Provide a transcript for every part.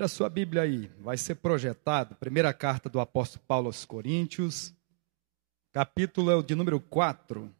A sua Bíblia aí, vai ser projetado, primeira carta do apóstolo Paulo aos Coríntios, capítulo de número 4,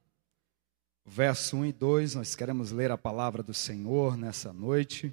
verso 1 e 2. Nós queremos ler a palavra do Senhor nessa noite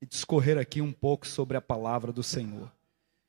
e discorrer aqui um pouco sobre a palavra do Senhor.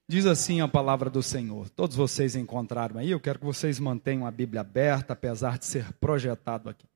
Diz assim a palavra do Senhor. Todos vocês encontraram aí, eu quero que vocês mantenham a Bíblia aberta, apesar de ser projetado aqui.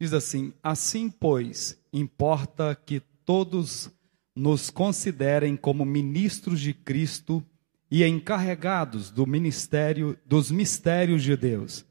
Diz assim: Assim, pois, importa que todos nos considerem como ministros de Cristo e encarregados do ministério dos mistérios de Deus.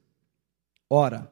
Ora,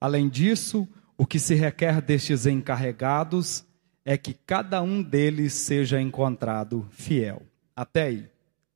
além disso, o que se requer destes encarregados é que cada um deles seja encontrado fiel. Até aí.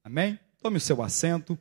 Amém? Tome o seu assento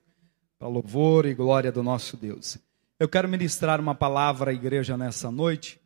para louvor e glória do nosso Deus. Eu quero ministrar uma palavra à igreja nessa noite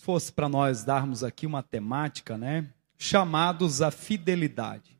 fosse para nós darmos aqui uma temática, né? Chamados à fidelidade.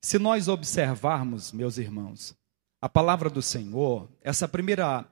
Se nós observarmos, meus irmãos, a palavra do Senhor, essa primeira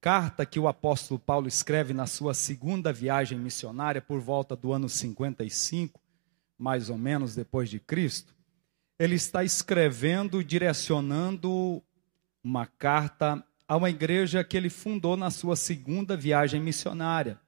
carta que o apóstolo Paulo escreve na sua segunda viagem missionária por volta do ano 55, mais ou menos depois de Cristo, ele está escrevendo, direcionando uma carta a uma igreja que ele fundou na sua segunda viagem missionária.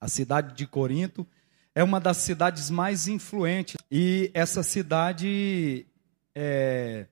A cidade de Corinto é uma das cidades mais influentes. E essa cidade, é,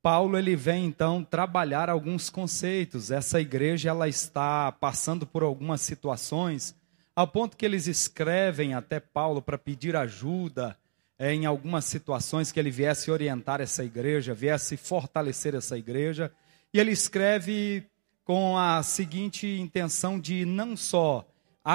Paulo ele vem então trabalhar alguns conceitos. Essa igreja ela está passando por algumas situações, ao ponto que eles escrevem até Paulo para pedir ajuda é, em algumas situações que ele viesse orientar essa igreja, viesse fortalecer essa igreja. E ele escreve com a seguinte intenção de não só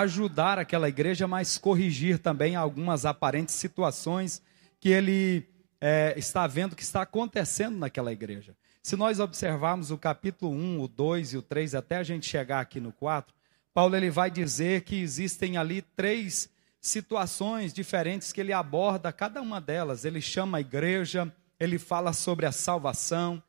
ajudar aquela igreja, mas corrigir também algumas aparentes situações que ele é, está vendo que está acontecendo naquela igreja. Se nós observarmos o capítulo 1, o 2 e o 3, até a gente chegar aqui no 4, Paulo ele vai dizer que existem ali três situações diferentes que ele aborda cada uma delas. Ele chama a igreja, ele fala sobre a salvação,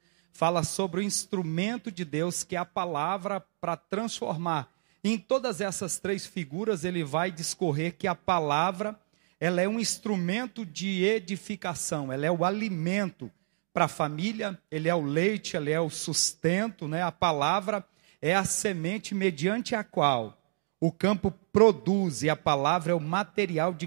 fala sobre o instrumento de Deus que é a palavra para transformar em todas essas três figuras, ele vai discorrer que a palavra, ela é um instrumento de edificação, ela é o alimento para a família, ele é o leite, ele é o sustento, né? A palavra é a semente mediante a qual o campo produz e a palavra é o material de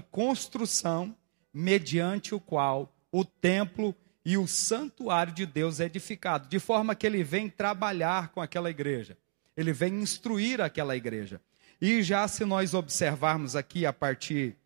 construção mediante o qual o templo e o santuário de Deus é edificado, de forma que ele vem trabalhar com aquela igreja ele vem instruir aquela igreja. E já se nós observarmos aqui a partir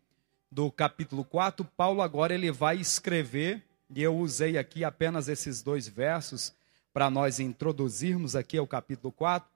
do capítulo 4, Paulo agora ele vai escrever, e eu usei aqui apenas esses dois versos para nós introduzirmos aqui ao capítulo 4,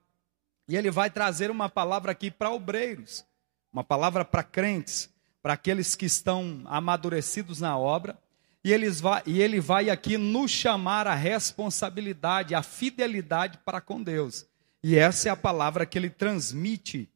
e ele vai trazer uma palavra aqui para obreiros, uma palavra para crentes, para aqueles que estão amadurecidos na obra, e, eles vai, e ele vai aqui nos chamar a responsabilidade, a fidelidade para com Deus. E essa é a palavra que ele transmite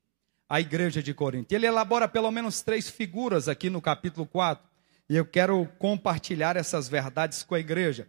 à igreja de Corinto. Ele elabora pelo menos três figuras aqui no capítulo 4. E eu quero compartilhar essas verdades com a igreja.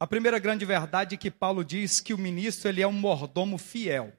A primeira grande verdade é que Paulo diz que o ministro ele é um mordomo fiel.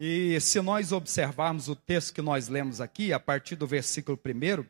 E se nós observarmos o texto que nós lemos aqui, a partir do versículo 1,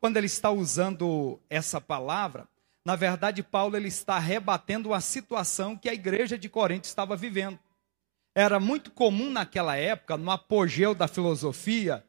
quando ele está usando essa palavra, na verdade Paulo ele está rebatendo a situação que a igreja de Corinto estava vivendo. Era muito comum naquela época, no apogeu da filosofia,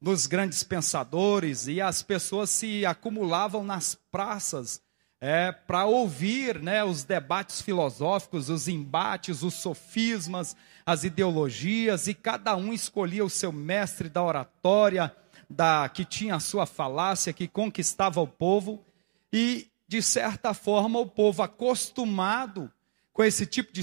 dos grandes pensadores, e as pessoas se acumulavam nas praças é, para ouvir né, os debates filosóficos, os embates, os sofismas, as ideologias, e cada um escolhia o seu mestre da oratória, da que tinha a sua falácia, que conquistava o povo, e de certa forma o povo acostumado com esse tipo de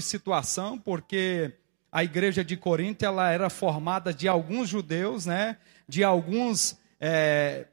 situação, porque a igreja de Corinto ela era formada de alguns judeus, né, de alguns é,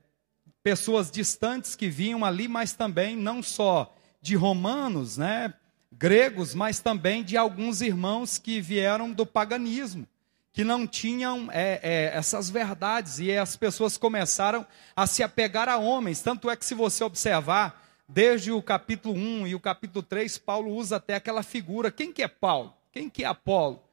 pessoas distantes que vinham ali, mas também não só de romanos, né, gregos, mas também de alguns irmãos que vieram do paganismo, que não tinham é, é, essas verdades e as pessoas começaram a se apegar a homens. Tanto é que se você observar desde o capítulo 1 e o capítulo 3, Paulo usa até aquela figura. Quem que é Paulo? Quem que é Apolo?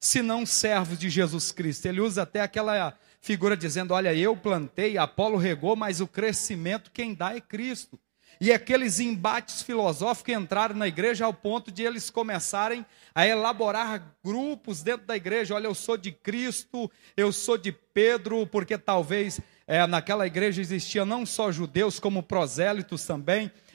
Senão servos de Jesus Cristo. Ele usa até aquela figura dizendo: Olha, eu plantei, Apolo regou, mas o crescimento quem dá é Cristo. E aqueles embates filosóficos entraram na igreja ao ponto de eles começarem a elaborar grupos dentro da igreja. Olha, eu sou de Cristo, eu sou de Pedro, porque talvez é, naquela igreja existia não só judeus, como prosélitos também.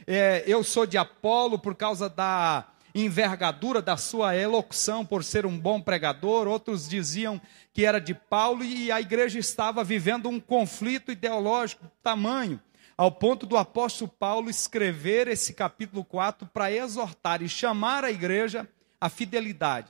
É, eu sou de Apolo por causa da envergadura da sua elocução, por ser um bom pregador. Outros diziam que era de Paulo, e a igreja estava vivendo um conflito ideológico tamanho ao ponto do apóstolo Paulo escrever esse capítulo 4 para exortar e chamar a igreja à fidelidade,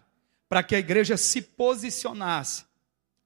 para que a igreja se posicionasse,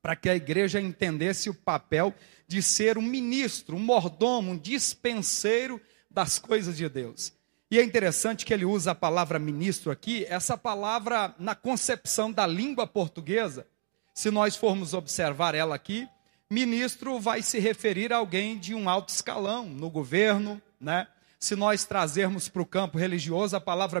para que a igreja entendesse o papel de ser um ministro, um mordomo, um dispenseiro das coisas de Deus. E é interessante que ele usa a palavra ministro aqui, essa palavra na concepção da língua portuguesa, se nós formos observar ela aqui, Ministro vai se referir a alguém de um alto escalão no governo, né? Se nós trazermos para o campo religioso, a palavra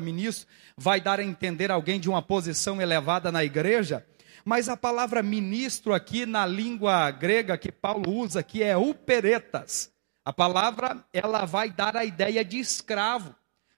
ministro vai dar a entender alguém de uma posição elevada na igreja, mas a palavra ministro aqui na língua grega que Paulo usa aqui é uperetas. A palavra ela vai dar a ideia de escravo.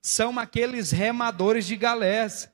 São aqueles remadores de galés.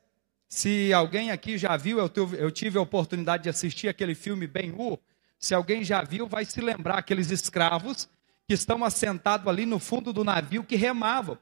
Se alguém aqui já viu, eu, tive a oportunidade de assistir aquele filme Ben-Hur, se alguém já viu, vai se lembrar aqueles escravos que estão assentados ali no fundo do navio que remavam.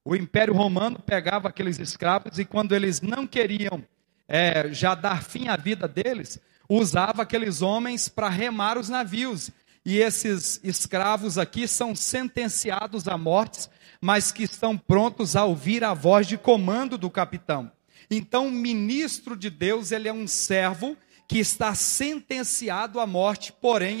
O Império Romano pegava aqueles escravos e quando eles não queriam é, já dar fim à vida deles, usava aqueles homens para remar os navios. E esses escravos aqui são sentenciados à morte, mas que estão prontos a ouvir a voz de comando do capitão. Então, o ministro de Deus, ele é um servo que está sentenciado à morte, porém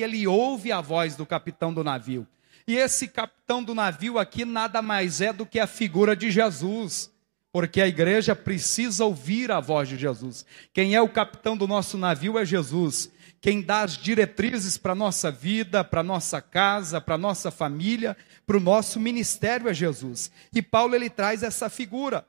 ele ouve a voz do capitão do navio. E esse capitão do navio aqui nada mais é do que a figura de Jesus, porque a igreja precisa ouvir a voz de Jesus. Quem é o capitão do nosso navio é Jesus. Quem dá as diretrizes para a nossa vida, para a nossa casa, para a nossa família, para o nosso ministério é Jesus. E Paulo ele traz essa figura.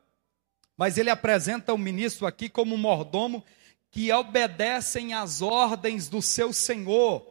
Mas ele apresenta o ministro aqui como mordomo que obedecem às ordens do seu senhor.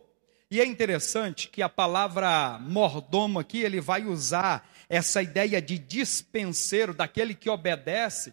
E é interessante que a palavra mordomo aqui, ele vai usar essa ideia de dispenseiro, daquele que obedece.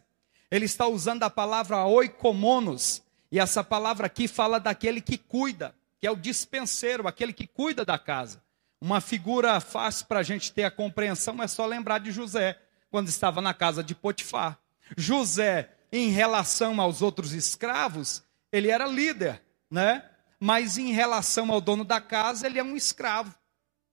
Ele está usando a palavra oikomonos, e essa palavra aqui fala daquele que cuida, que é o dispenseiro, aquele que cuida da casa. Uma figura fácil para a gente ter a compreensão é só lembrar de José, quando estava na casa de Potifar. José em relação aos outros escravos, ele era líder, né? Mas em relação ao dono da casa, ele é um escravo.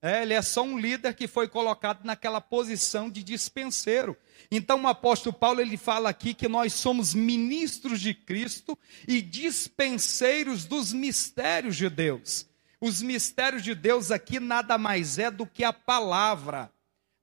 É, ele é só um líder que foi colocado naquela posição de dispenseiro. Então o apóstolo Paulo ele fala aqui que nós somos ministros de Cristo e dispenseiros dos mistérios de Deus. Os mistérios de Deus aqui nada mais é do que a palavra.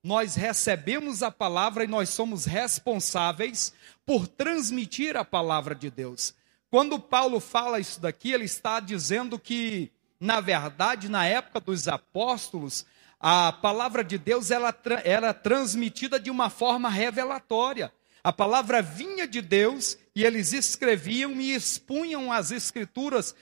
Nós recebemos a palavra e nós somos responsáveis por transmitir a palavra de Deus. Quando Paulo fala isso daqui, ele está dizendo que, na verdade, na época dos apóstolos, a palavra de Deus ela era transmitida de uma forma revelatória. A palavra vinha de Deus e eles escreviam e expunham as escrituras,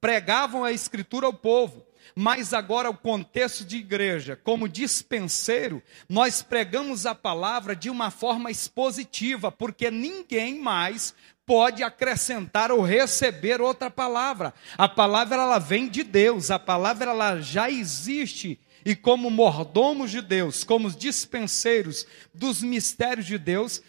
pregavam a escritura ao povo mas agora o contexto de igreja, como dispenseiro, nós pregamos a palavra de uma forma expositiva, porque ninguém mais pode acrescentar ou receber outra palavra. A palavra ela vem de Deus, a palavra ela já existe e como mordomos de Deus, como dispenseiros dos mistérios de Deus,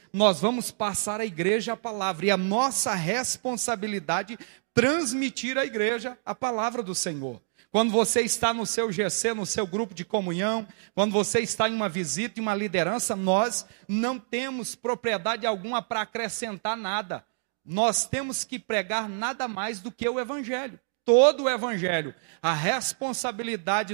nós vamos passar à igreja a palavra e a nossa responsabilidade transmitir à igreja a palavra do Senhor. Quando você está no seu GC, no seu grupo de comunhão, quando você está em uma visita, em uma liderança, nós não temos propriedade alguma para acrescentar nada. Nós temos que pregar nada mais do que o Evangelho. Todo o Evangelho. A responsabilidade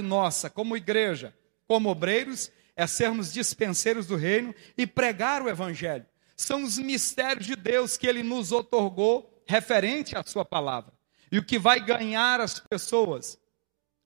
nossa, como igreja, como obreiros, é sermos dispenseiros do reino e pregar o Evangelho. São os mistérios de Deus que Ele nos otorgou referente à Sua palavra. E o que vai ganhar as pessoas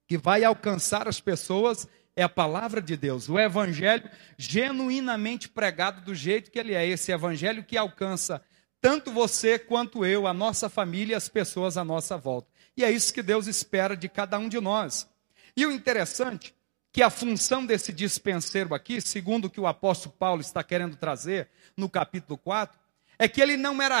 que vai alcançar as pessoas é a palavra de Deus, o evangelho genuinamente pregado do jeito que ele é, esse evangelho que alcança tanto você quanto eu, a nossa família e as pessoas à nossa volta. E é isso que Deus espera de cada um de nós. E o interessante que a função desse dispenseiro aqui, segundo o que o apóstolo Paulo está querendo trazer no capítulo 4, é que ele não era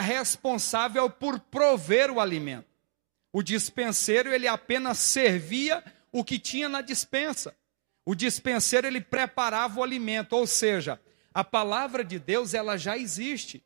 responsável por prover o alimento. O dispenseiro, ele apenas servia o que tinha na dispensa. O dispenseiro, ele preparava o alimento, ou seja, a palavra de Deus, ela já existe.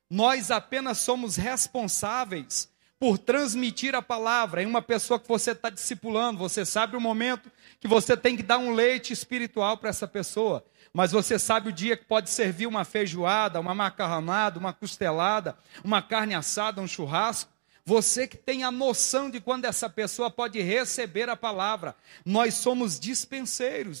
Nós apenas somos responsáveis por transmitir a palavra em uma pessoa que você está discipulando. Você sabe o momento que você tem que dar um leite espiritual para essa pessoa. Mas você sabe o dia que pode servir uma feijoada, uma macarronada, uma costelada, uma carne assada, um churrasco. Você que tem a noção de quando essa pessoa pode receber a palavra. Nós somos dispenseiros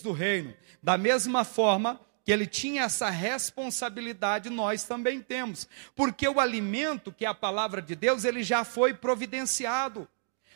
do reino. Da mesma forma que ele tinha essa responsabilidade, nós também temos. Porque o alimento, que é a palavra de Deus, ele já foi providenciado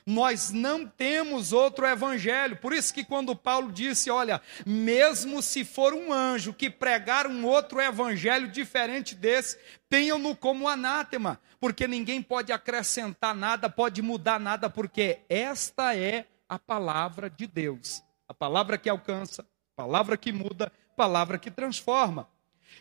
nós não temos outro evangelho. Por isso que quando Paulo disse, olha, mesmo se for um anjo que pregar um outro evangelho diferente desse, tenham-no como anátema, porque ninguém pode acrescentar nada, pode mudar nada, porque esta é a palavra de Deus. A palavra que alcança, a palavra que muda, a palavra que transforma.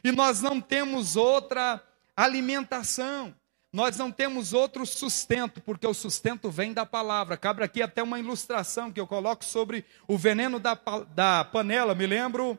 E nós não temos outra alimentação. Nós não temos outro sustento, porque o sustento vem da palavra. Cabe aqui até uma ilustração que eu coloco sobre o veneno da, da panela. Me lembro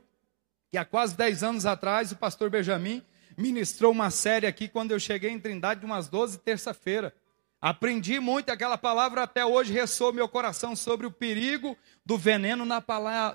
que há quase 10 anos atrás o pastor Benjamin ministrou uma série aqui quando eu cheguei em Trindade, umas 12 terça-feira. Aprendi muito, aquela palavra até hoje ressoa meu coração sobre o perigo do veneno na,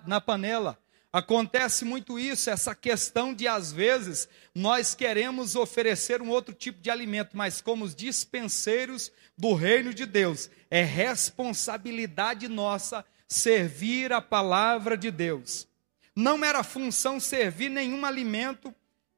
na panela. Acontece muito isso, essa questão de, às vezes, nós queremos oferecer um outro tipo de alimento, mas como os dispenseiros do reino de Deus, é responsabilidade nossa servir a palavra de Deus. Não era função servir nenhum alimento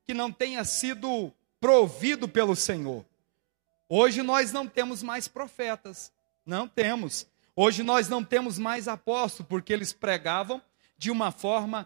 que não tenha sido provido pelo Senhor. Hoje nós não temos mais profetas, não temos. Hoje nós não temos mais apóstolos, porque eles pregavam de uma forma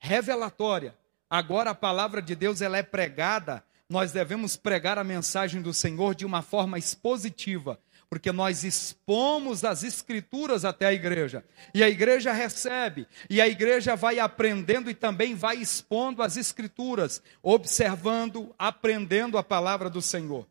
revelatória. Agora a palavra de Deus ela é pregada, nós devemos pregar a mensagem do Senhor de uma forma expositiva, porque nós expomos as escrituras até a igreja. E a igreja recebe, e a igreja vai aprendendo e também vai expondo as escrituras, observando, aprendendo a palavra do Senhor.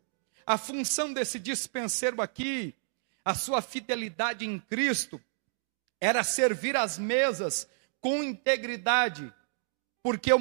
A função desse dispenseiro aqui, a sua fidelidade em Cristo, era servir as mesas com integridade, porque o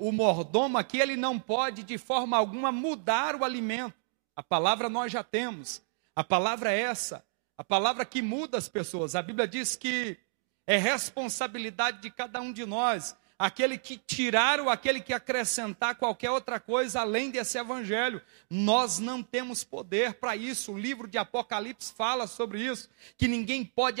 mordomo aqui ele não pode de forma alguma mudar o alimento. A palavra nós já temos. A palavra é essa, a palavra que muda as pessoas. A Bíblia diz que é responsabilidade de cada um de nós aquele que tirar ou aquele que acrescentar qualquer outra coisa além desse evangelho. Nós não temos poder para isso. O livro de Apocalipse fala sobre isso, que ninguém pode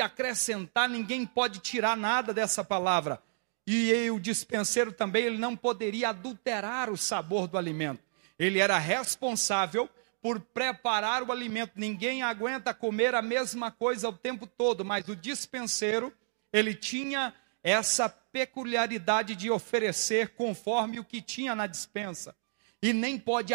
acrescentar, ninguém pode tirar nada dessa palavra. E o dispenseiro também, ele não poderia adulterar o sabor do alimento. Ele era responsável por preparar o alimento. Ninguém aguenta comer a mesma coisa o tempo todo, mas o dispenseiro, ele tinha essa peculiaridade de oferecer conforme o que tinha na dispensa. E nem pode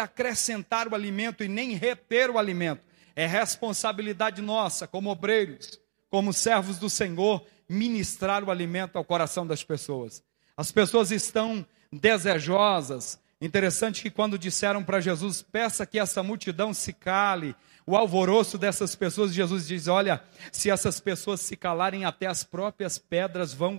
acrescentar o alimento e nem reter o alimento. É responsabilidade nossa, como obreiros, como servos do Senhor, ministrar o alimento ao coração das pessoas. As pessoas estão desejosas. Interessante que quando disseram para Jesus, peça que essa multidão se cale, o alvoroço dessas pessoas, Jesus diz: Olha, se essas pessoas se calarem, até as próprias pedras vão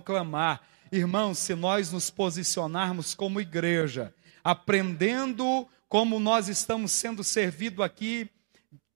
clamar. Irmãos, se nós nos posicionarmos como igreja, aprendendo como nós estamos sendo servidos aqui,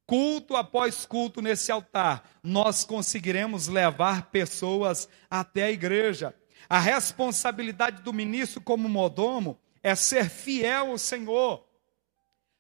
culto após culto nesse altar, nós conseguiremos levar pessoas até a igreja. A responsabilidade do ministro como mordomo é ser fiel ao Senhor.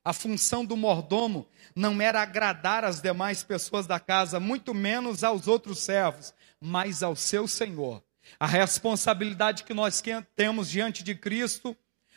A função do mordomo não era agradar as demais pessoas da casa, muito menos aos outros servos, mas ao seu Senhor. A responsabilidade que nós temos diante de Cristo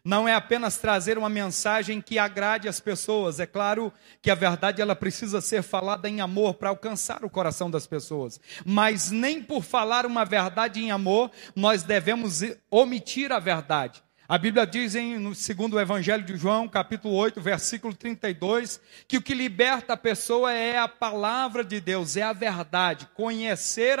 não é apenas trazer uma mensagem que agrade as pessoas. É claro que a verdade ela precisa ser falada em amor para alcançar o coração das pessoas. Mas nem por falar uma verdade em amor nós devemos omitir a verdade. A Bíblia diz em, no segundo Evangelho de João, capítulo 8, versículo 32, que o que liberta a pessoa é a palavra de Deus, é a verdade. Conhecer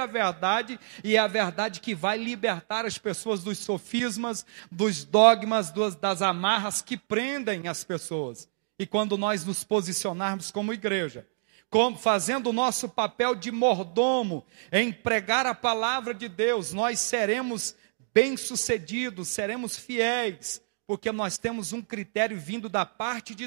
a verdade e é a verdade que vai libertar as pessoas dos sofismas, dos dogmas, dos, das amarras que prendem as pessoas. E quando nós nos posicionarmos como igreja, como, fazendo o nosso papel de mordomo em pregar a palavra de Deus, nós seremos bem-sucedidos, seremos fiéis, porque nós temos um critério vindo da parte de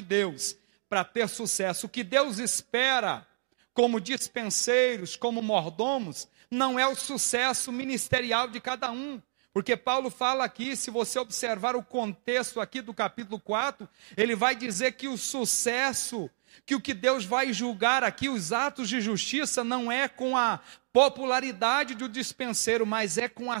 Deus para ter sucesso. O que Deus espera como dispenseiros, como mordomos, não é o sucesso ministerial de cada um. Porque Paulo fala aqui, se você observar o contexto aqui do capítulo 4, ele vai dizer que o sucesso que o que Deus vai julgar aqui, os atos de justiça, não é com a popularidade do dispenseiro, mas é com a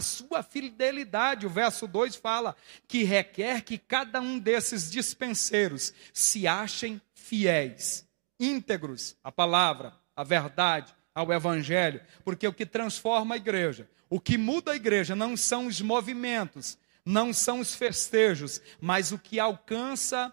sua fidelidade. O verso 2 fala que requer que cada um desses dispenseiros se achem fiéis, íntegros à palavra, à verdade, ao evangelho, porque o que transforma a igreja, o que muda a igreja não são os movimentos, não são os festejos, mas o que alcança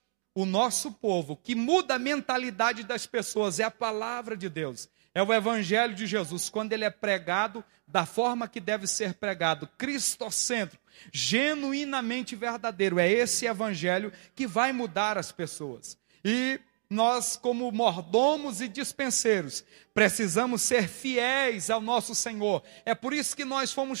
o nosso povo, que muda a mentalidade das pessoas, é a palavra de Deus, é o Evangelho de Jesus, quando ele é pregado da forma que deve ser pregado, cristocêntrico, genuinamente verdadeiro. É esse Evangelho que vai mudar as pessoas. E nós, como mordomos e dispenseiros, precisamos ser fiéis ao nosso Senhor. É por isso que nós fomos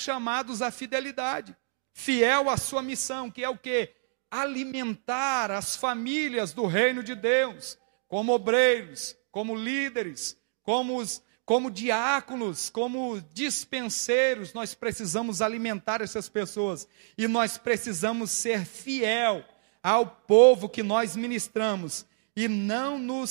chamados à fidelidade. Fiel à sua missão, que é o que? Alimentar as famílias do reino de Deus, como obreiros, como líderes, como, os, como diáconos, como dispenseiros, nós precisamos alimentar essas pessoas e nós precisamos ser fiel ao povo que nós ministramos e não nos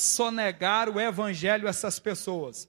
sonegar o evangelho a essas pessoas.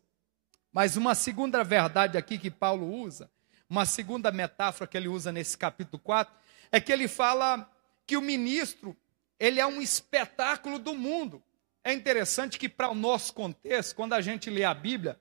Mas uma segunda verdade aqui que Paulo usa, uma segunda metáfora que ele usa nesse capítulo 4, é que ele fala que o ministro, ele é um espetáculo do mundo. É interessante que para o nosso contexto, quando a gente lê a Bíblia,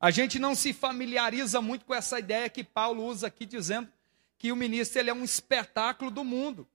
a gente não se familiariza muito com essa ideia que Paulo usa aqui dizendo que o ministro ele é um espetáculo do mundo.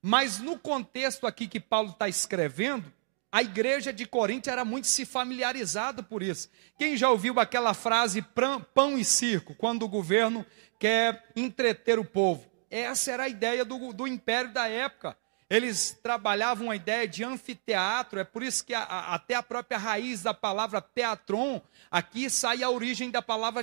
Mas no contexto aqui que Paulo está escrevendo, a igreja de Corinto era muito se familiarizado por isso. Quem já ouviu aquela frase pão e circo, quando o governo quer entreter o povo? Essa era a ideia do, do império da época. Eles trabalhavam a ideia de anfiteatro, é por isso que a, a, até a própria raiz da palavra teatron, aqui sai a origem da palavra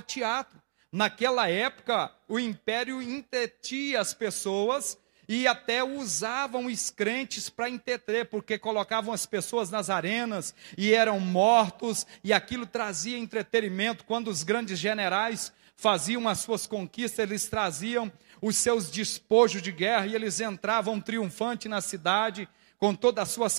teatro. Naquela época, o império entretia as pessoas e até usavam os crentes para entreter, porque colocavam as pessoas nas arenas e eram mortos, e aquilo trazia entretenimento. Quando os grandes generais faziam as suas conquistas, eles traziam os seus despojos de guerra e eles entravam triunfante na cidade com todas as suas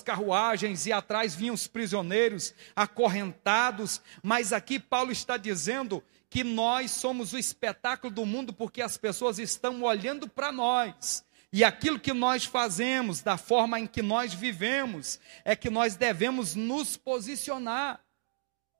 carruagens e atrás vinham os prisioneiros acorrentados. Mas aqui Paulo está dizendo que nós somos o espetáculo do mundo porque as pessoas estão olhando para nós. E aquilo que nós fazemos, da forma em que nós vivemos, é que nós devemos nos posicionar.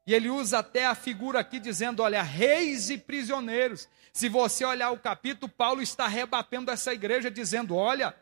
E ele usa até a figura aqui dizendo: olha, reis e prisioneiros. Se você olhar o capítulo, Paulo está rebatendo essa igreja, dizendo: olha,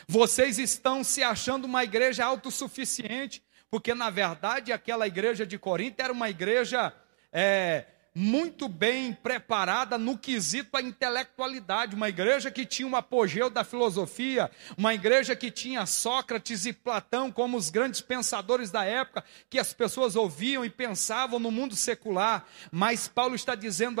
vocês estão se achando uma igreja autossuficiente, porque na verdade aquela igreja de Corinto era uma igreja é, muito bem preparada no quesito à intelectualidade, uma igreja que tinha um apogeu da filosofia, uma igreja que tinha Sócrates e Platão como os grandes pensadores da época, que as pessoas ouviam e pensavam no mundo secular. Mas Paulo está dizendo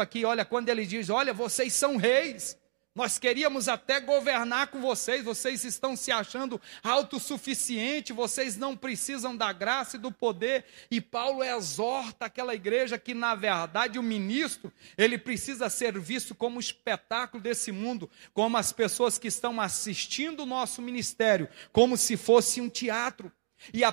aqui, olha, quando ele diz: "Olha, vocês são reis, nós queríamos até governar com vocês, vocês estão se achando autossuficiente, vocês não precisam da graça e do poder. E Paulo exorta aquela igreja que, na verdade, o ministro, ele precisa ser visto como espetáculo desse mundo, como as pessoas que estão assistindo o nosso ministério, como se fosse um teatro. E a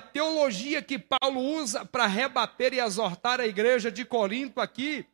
teologia que Paulo usa para rebater e exortar a igreja de Corinto aqui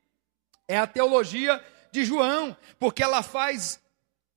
é a teologia de João, porque ela faz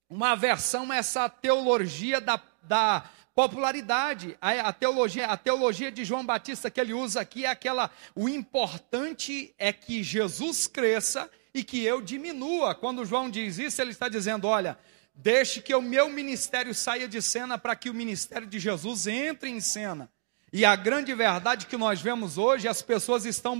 uma versão a essa teologia da, da popularidade. A, a, teologia, a teologia de João Batista que ele usa aqui é aquela: o importante é que Jesus cresça e que eu diminua. Quando João diz isso, ele está dizendo: olha, Deixe que o meu ministério saia de cena para que o ministério de Jesus entre em cena. E a grande verdade que nós vemos hoje, as pessoas estão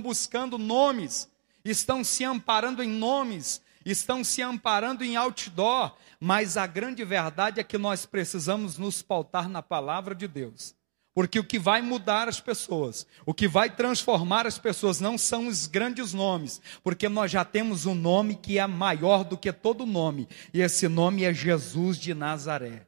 buscando nomes, estão se amparando em nomes, estão se amparando em outdoor, mas a grande verdade é que nós precisamos nos pautar na palavra de Deus. Porque o que vai mudar as pessoas, o que vai transformar as pessoas não são os grandes nomes, porque nós já temos um nome que é maior do que todo nome, e esse nome é Jesus de Nazaré.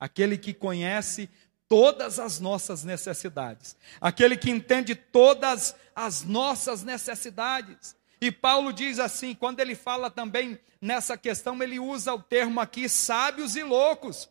Aquele que conhece todas as nossas necessidades, aquele que entende todas as nossas necessidades. E Paulo diz assim, quando ele fala também nessa questão, ele usa o termo aqui sábios e loucos,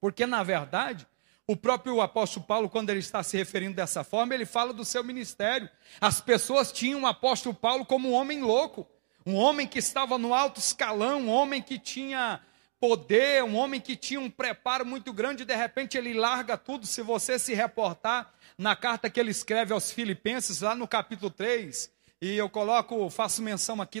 porque na verdade, o próprio apóstolo Paulo, quando ele está se referindo dessa forma, ele fala do seu ministério. As pessoas tinham o apóstolo Paulo como um homem louco, um homem que estava no alto escalão, um homem que tinha poder, um homem que tinha um preparo muito grande, de repente ele larga tudo. Se você se reportar na carta que ele escreve aos Filipenses, lá no capítulo 3, e eu coloco, faço menção aqui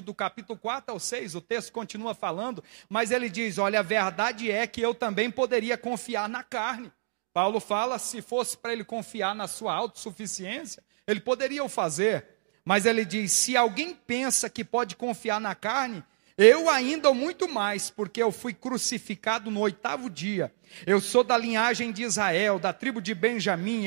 do capítulo 4 ao 6, o texto continua falando, mas ele diz: Olha, a verdade é que eu também poderia confiar na carne. Paulo fala: se fosse para ele confiar na sua autossuficiência, ele poderia o fazer. Mas ele diz: se alguém pensa que pode confiar na carne, eu ainda muito mais, porque eu fui crucificado no oitavo dia. Eu sou da linhagem de Israel, da tribo de Benjamim,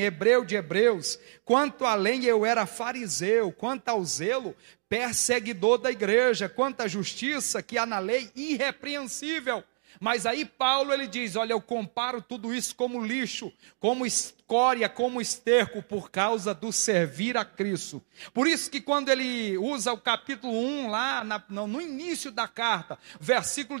hebreu de hebreus. Quanto além eu era fariseu, quanto ao zelo, perseguidor da igreja, quanto à justiça que há na lei, irrepreensível. Mas aí Paulo ele diz: Olha, eu comparo tudo isso como lixo, como escória, como esterco, por causa do servir a Cristo. Por isso que quando ele usa o capítulo 1, lá na, no, início da carta, versículo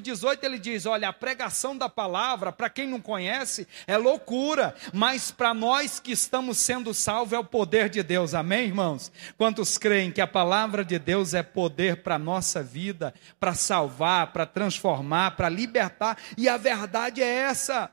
18, ele diz: Olha, a pregação da palavra, para quem não conhece, é loucura, mas para nós que estamos sendo salvos é o poder de Deus. Amém, irmãos? Quantos creem que a palavra de Deus é poder para a nossa vida, para salvar, para transformar, para libertar, e a verdade é essa.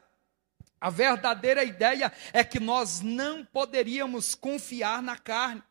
A verdadeira ideia é que nós não poderíamos confiar na carne.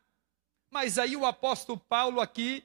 Mas aí o apóstolo Paulo aqui,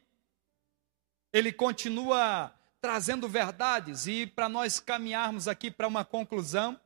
ele continua trazendo verdades, e para nós caminharmos aqui para uma conclusão,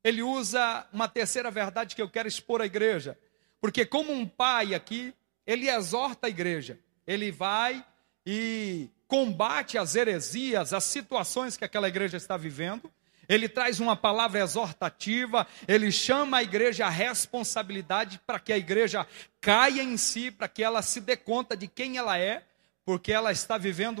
ele usa uma terceira verdade que eu quero expor à igreja. Porque, como um pai aqui, ele exorta a igreja, ele vai e combate as heresias, as situações que aquela igreja está vivendo, ele traz uma palavra exortativa, ele chama a igreja à responsabilidade para que a igreja caia em si, para que ela se dê conta de quem ela é, porque ela está vivendo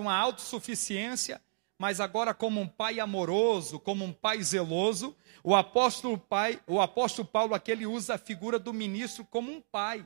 uma autossuficiência, mas agora como um pai amoroso, como um pai zeloso, o apóstolo pai, o apóstolo Paulo aqui ele usa a figura do ministro como um pai.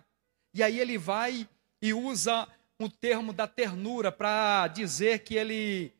E aí ele vai e usa o termo da ternura para dizer que ele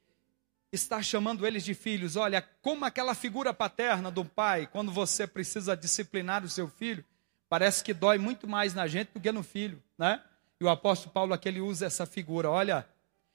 está chamando eles de filhos. Olha, como aquela figura paterna do pai, quando você precisa disciplinar o seu filho, parece que dói muito mais na gente do que no filho, né? E o apóstolo Paulo aqui ele usa essa figura. Olha,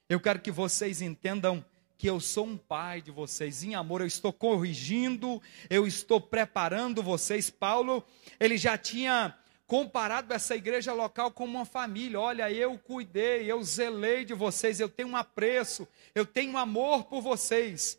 eu quero que vocês entendam que eu sou um pai de vocês em amor, eu estou corrigindo, eu estou preparando vocês. Paulo, ele já tinha comparado essa igreja local com uma família. Olha, eu cuidei, eu zelei de vocês, eu tenho um apreço, eu tenho amor por vocês.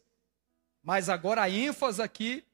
Mas agora a ênfase aqui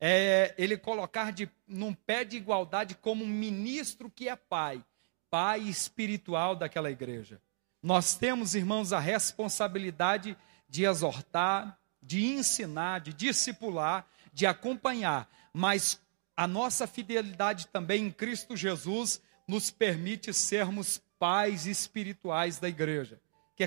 é ele colocar de, num pé de igualdade como um ministro que é pai, pai espiritual daquela igreja. Nós temos, irmãos, a responsabilidade de exortar, de ensinar, de discipular, de acompanhar, mas a nossa fidelidade também em Cristo Jesus nos permite sermos pais espirituais da igreja, que é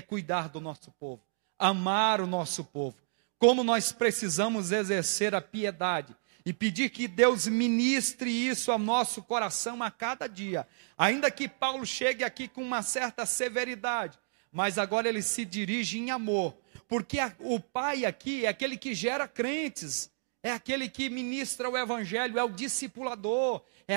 cuidar do nosso povo, amar o nosso povo. Como nós precisamos exercer a piedade e pedir que Deus ministre isso ao nosso coração a cada dia. Ainda que Paulo chegue aqui com uma certa severidade, mas agora ele se dirige em amor, porque a, o pai aqui é aquele que gera crentes, é aquele que ministra o evangelho, é o discipulador, é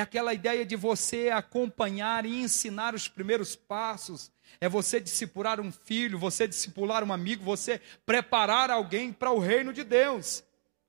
aquela ideia de você acompanhar e ensinar os primeiros passos, é você discipular um filho, você discipular um amigo, você preparar alguém para o reino de Deus.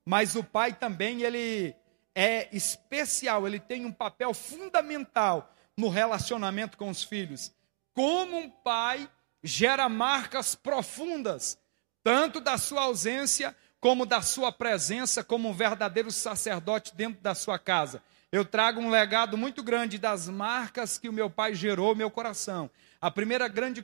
Mas o pai também, ele é especial, ele tem um papel fundamental no relacionamento com os filhos. Como um pai gera marcas profundas, tanto da sua ausência como da sua presença como um verdadeiro sacerdote dentro da sua casa. Eu trago um legado muito grande das marcas que o meu pai gerou no meu coração. A primeira grande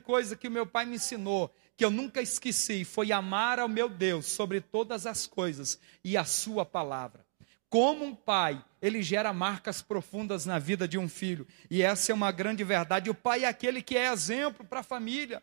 coisa que o meu pai me ensinou, que eu nunca esqueci, foi amar ao meu Deus sobre todas as coisas e a sua palavra. Como um pai, ele gera marcas profundas na vida de um filho. E essa é uma grande verdade. O pai é aquele que é exemplo para a família.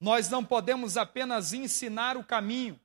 Nós não podemos apenas ensinar o caminho,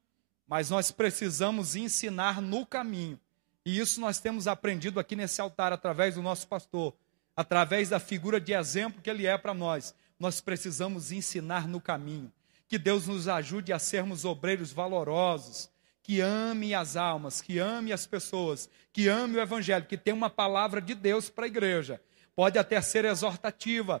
mas nós precisamos ensinar no caminho. E isso nós temos aprendido aqui nesse altar através do nosso pastor, através da figura de exemplo que ele é para nós. Nós precisamos ensinar no caminho. Que Deus nos ajude a sermos obreiros valorosos, que ame as almas, que ame as pessoas, que ame o evangelho, que tem uma palavra de Deus para a igreja. Pode até ser exortativa,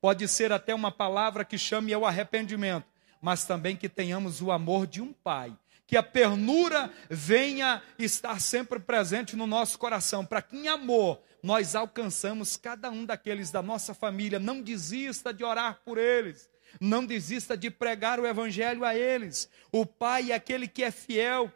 pode ser até uma palavra que chame ao arrependimento, mas também que tenhamos o amor de um pai, que a ternura venha estar sempre presente no nosso coração, para que em amor nós alcançamos cada um daqueles da nossa família. Não desista de orar por eles, não desista de pregar o evangelho a eles. O pai é aquele que é fiel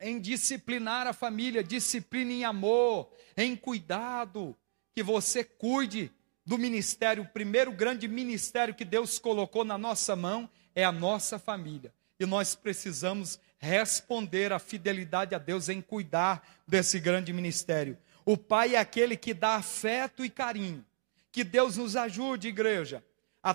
em disciplinar a família, disciplina em amor, em cuidado, que você cuide do ministério, o primeiro grande ministério que Deus colocou na nossa mão é a nossa família. E nós precisamos responder a fidelidade a Deus em cuidar desse grande ministério. O pai é aquele que dá afeto e carinho. Que Deus nos ajude, igreja, a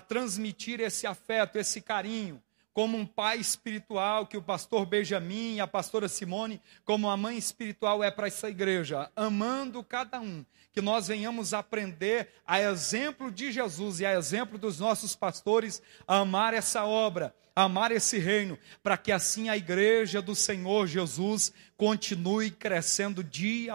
transmitir esse afeto, esse carinho, como um pai espiritual que o pastor Benjamin e a pastora Simone, como a mãe espiritual é para essa igreja, amando cada um, que nós venhamos aprender, a exemplo de Jesus e a exemplo dos nossos pastores, a amar essa obra, a amar esse reino, para que assim a igreja do Senhor Jesus continue crescendo dia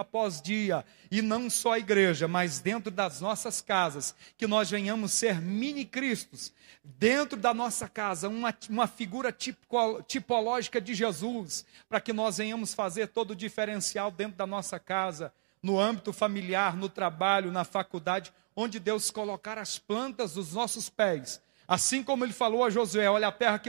após dia, e não só a igreja, mas dentro das nossas casas, que nós venhamos ser mini-cristos, dentro da nossa casa, uma, uma figura tipo, tipológica de Jesus, para que nós venhamos fazer todo o diferencial dentro da nossa casa, no âmbito familiar, no trabalho, na faculdade, onde Deus colocar as plantas dos nossos pés. Assim como ele falou a Josué: Olha, a terra que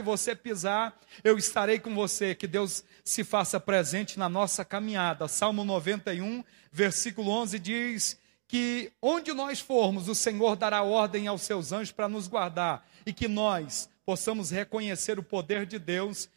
você pisar, eu estarei com você. Que Deus se faça presente na nossa caminhada. Salmo 91, versículo 11 diz que onde nós formos, o Senhor dará ordem aos seus anjos para nos guardar e que nós possamos reconhecer o poder de Deus,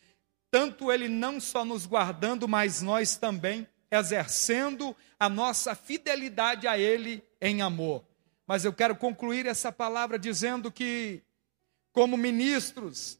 tanto Ele não só nos guardando, mas nós também exercendo a nossa fidelidade a Ele em amor. Mas eu quero concluir essa palavra dizendo que, como ministros,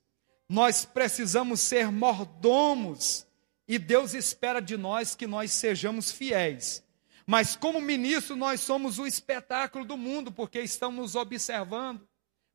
nós precisamos ser mordomos e Deus espera de nós que nós sejamos fiéis. Mas como ministro, nós somos o espetáculo do mundo, porque estão nos observando.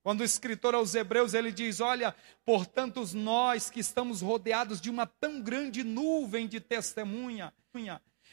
Quando o escritor aos Hebreus ele diz: Olha, portanto, nós que estamos rodeados de uma tão grande nuvem de testemunha,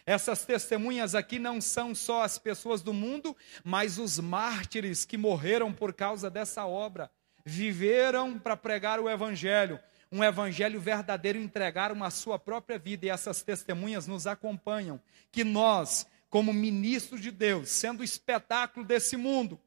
essas testemunhas aqui não são só as pessoas do mundo, mas os mártires que morreram por causa dessa obra, viveram para pregar o evangelho, um evangelho verdadeiro, entregaram a sua própria vida e essas testemunhas nos acompanham. Que nós, como ministros de Deus, sendo o espetáculo desse mundo,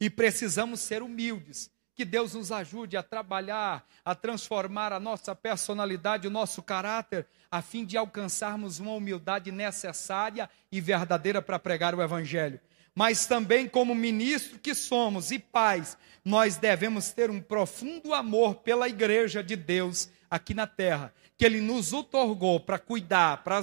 e precisamos ser humildes. Que Deus nos ajude a trabalhar, a transformar a nossa personalidade, o nosso caráter, a fim de alcançarmos uma humildade necessária e verdadeira para pregar o Evangelho. Mas também, como ministro que somos e pais, nós devemos ter um profundo amor pela igreja de Deus aqui na terra, que Ele nos otorgou para cuidar, para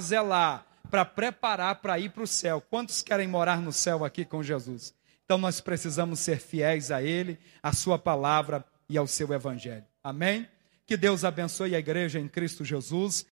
zelar, para preparar para ir para o céu. Quantos querem morar no céu aqui com Jesus? Então nós precisamos ser fiéis a Ele, à Sua palavra e ao seu Evangelho. Amém? Que Deus abençoe a igreja em Cristo Jesus.